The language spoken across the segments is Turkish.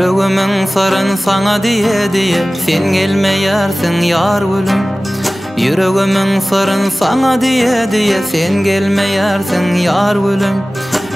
Yüreğimin sarın sana diye diye. Sen gelmeyersin yar gülüm. Yüreğimin sarın sana diye diye. Sen gelmeyersin yar gülüm.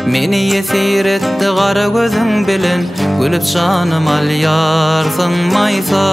Meni yesir etti gara gözün bilen Gülüp canım al yarsın maysa.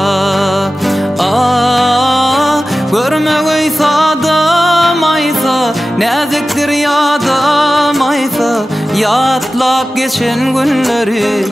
Aa, görme gıysa da maysa. Neziktir ya da maysa Yatlap geçen günleri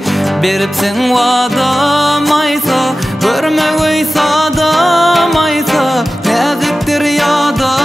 Beripsin vada maysa Görme gıysa da maysa Neziktir ya da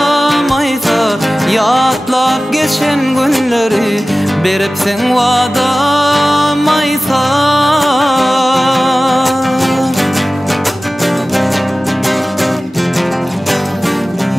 maysa Yatlap geçen günleri Beripsin vada maysa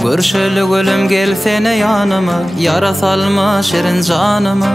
Görşeli gülüm gelsene yanıma Yara salma şirin canıma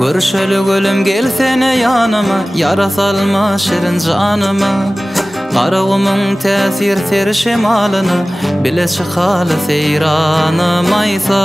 Görşeli gülüm gelsene yanıma Yara salma şirin canıma. Qarağımın təsir ser şemalını Bile çıkalı seyranı maysa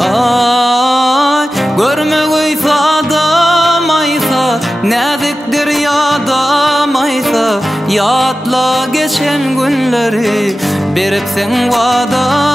Ay görme gıysa da maysa Nezikdir ya da maysa Yatla geçen günleri Beripsin vada maysa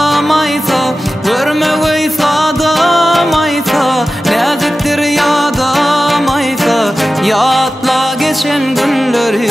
geçen günleri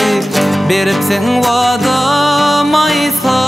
Beripsin vada maysa.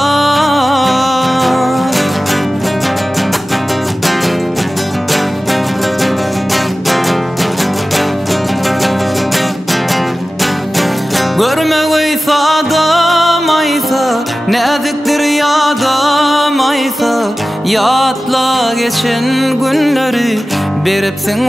Görme gıysa da maysa Neziktir ya da maysa. Yatla geçen günleri Beripsin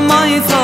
maysa. Görme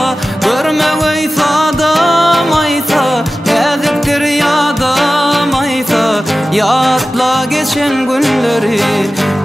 geçen günleri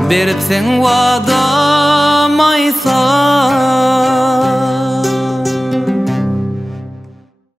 Beripsin vada maysa